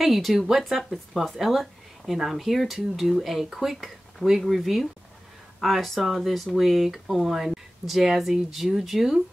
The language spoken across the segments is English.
Hey YouTube, what's up? It's Boss Ella and I'm here to do a quick wig review. I saw this wig on Jazzy Juju.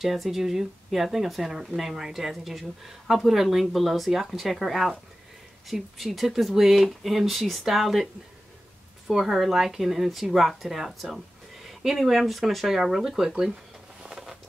Jazzy Juju? Yeah, I think I'm saying her name right, Jazzy Juju. I'll put her link below so y'all can check her out. She she took this wig and she styled it for her liking and she rocked it out. So anyway, I'm just going to show y'all really quickly.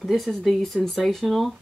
This is the Sensationnel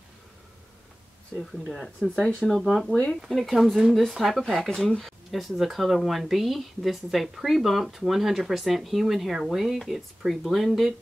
see if we can do that. Sensationnel bump wig. And it comes in this type of packaging. This is a color 1B. This is a pre-bumped 100% human hair wig. It's pre-blended,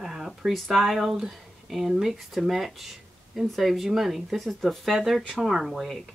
uh, pre-styled, and mixed to match and saves you money. This is the Feather Charm wig.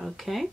Okay.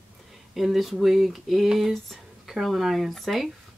And this wig is curling iron safe.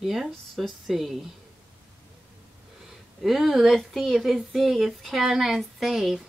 Yes, let's see. Ooh, let's see if it's big. It's kind of safe.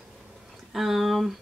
Um,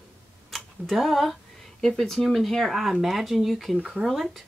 duh. If it's human hair, I imagine you can curl it.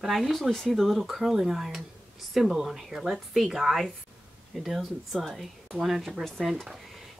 But I usually see the little curling iron symbol on here. Let's see, guys. It doesn't say. 100%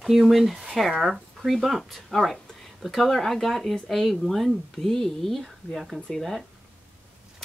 human hair pre-bumped. All right. The color I got is a 1B. Y'all can see that.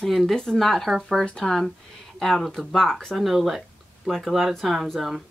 And this is not her first time out of the box. I know like, like a lot of times um,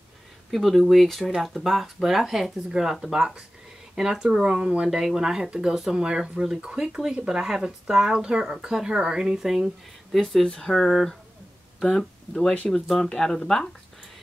people do wigs straight out the box, but I've had this girl out the box. And I threw her on one day when I had to go somewhere really quickly, but I haven't styled her or cut her or anything. This is her bump, the way she was bumped out of the box.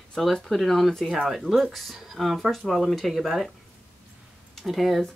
So let's put it on and see how it looks. Um, first of all, let me tell you about it. It has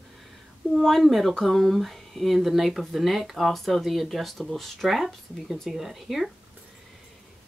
one metal comb in the nape of the neck, also the adjustable straps, if you can see that here.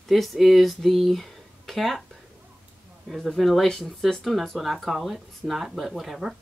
This is the cap there's the ventilation system. That's what I call it. It's not, but whatever.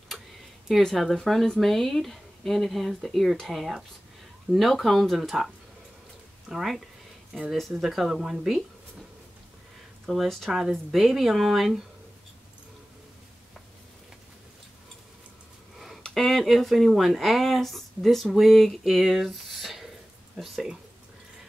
Here's how the front is made. And it has the ear tabs. No combs in the top. Alright. And this is the color 1B. So let's try this baby on. And if anyone asks, this wig is, let's see.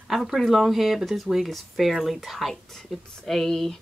I have a pretty long head, but this wig is fairly tight. It's a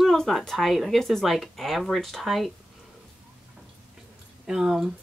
well it's not tight. I guess it's like average tight. Um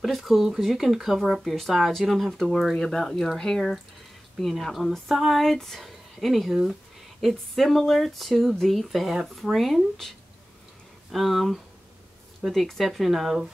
but it's cool because you can cover up your sides. You don't have to worry about your hair being out on the sides. Anywho it's similar to the Fab Fringe um with the exception of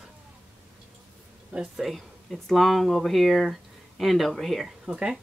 let's see it's long over here and over here okay?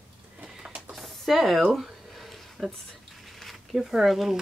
So let's give her a little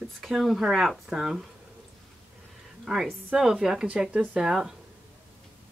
Let's comb her out some. Alright, so if y'all can check this out,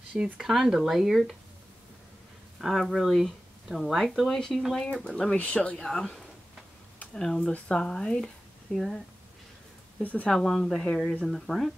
she's kind of layered. I really don't like the way she's layered, but let me show y'all. On the side, see that? This is how long the hair is in the front.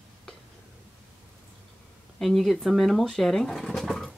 And you get some minimal shedding.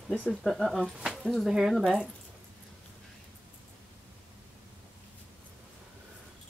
This is the, uh-oh, this is the hair in the back.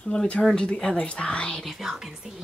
Let me turn to the other side if y'all can see.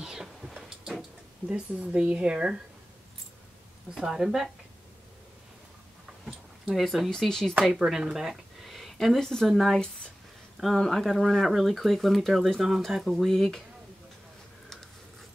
This is the hair, the side and back. Okay, so you see she's tapered in the back. And this is a nice, um, I gotta run out really quick. Let me throw this on type of wig.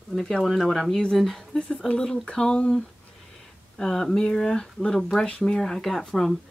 And if y'all want to know what I'm using, this is a little comb uh, mirror, little brush mirror I got from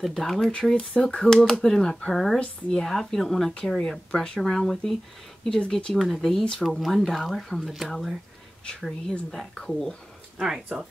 the Dollar Tree. It's so cool to put in my purse. Yeah, if you don't want to carry a brush around with you, you just get you one of these for $1 from the Dollar Tree. Isn't that cool? Alright, so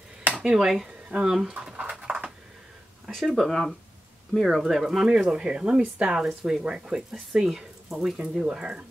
anyway, um, I should have put my mirror over there, but my mirror's over here. Let me style this wig right quick. Let's see what we can do with her.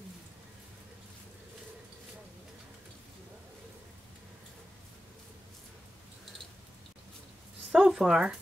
So far,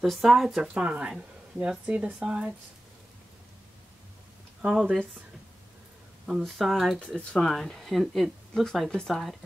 the sides are fine. Y'all see the sides? All this on the sides is fine. And it looks like this side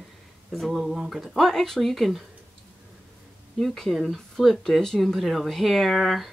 is a little longer. Than, oh, actually you can, you can flip this. You can put it over here.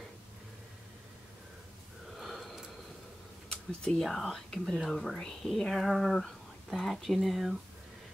Let's see y'all. You can put it over here like that, you know.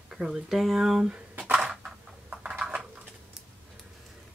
Curl it down.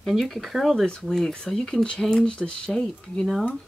And you can curl this wig so you can change the shape, you know?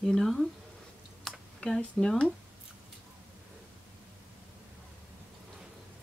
You know? You guys know?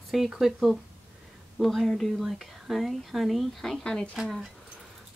See a quick little, little hairdo like Hi, honey. Hi, honey child.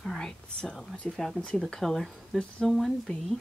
Alright, so let me see if y'all can see the color. This is a 1B.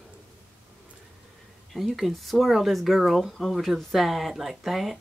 And you can swirl this girl over to the side like that.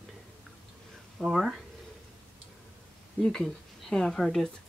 Or you can have her just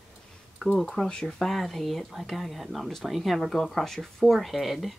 go across your forehead like I got. No, I'm just playing. You can have her go across your forehead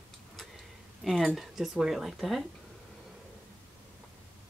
and just wear it like that.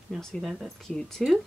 You'll see that? That's cute too.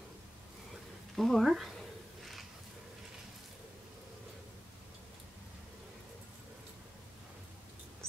Or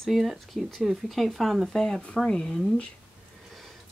See, that's cute too. If you can't find the fab fringe,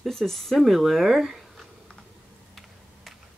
this is similar.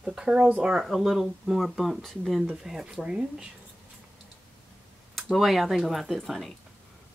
The curls are a little more bumped than the fab fringe. What y'all think about this, honey?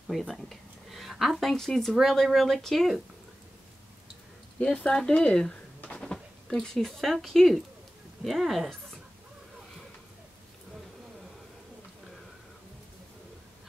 What do you think? I think she's really, really cute. Yes, I do. I think she's so cute. Yes.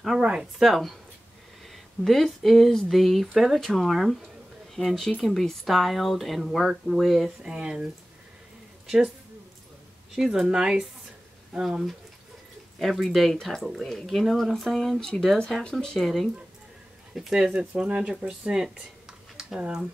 Alright, so this is the Feather Charm and she can be styled and worked with and just she's a nice um, everyday type of wig. You know what I'm saying? She does have some shedding. It says it's 100% um,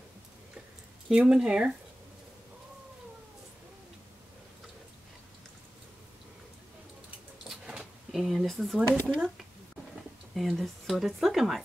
human hair. And this is what it's look. And this is what it's looking like.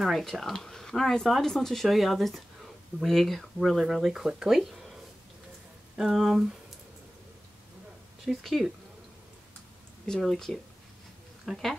Alright, y'all. Alright, so I just want to show y'all this wig really, really quickly. Um, she's cute. She's really cute. Okay?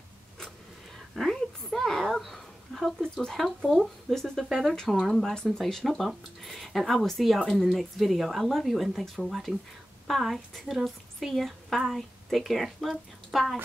Alright, so I hope this was helpful. This is the Feather Charm by Sensationnel Bump. And I will see y'all in the next video. I love you and thanks for watching. Bye. Toodles. See ya. Bye. Take care. Love you. Bye.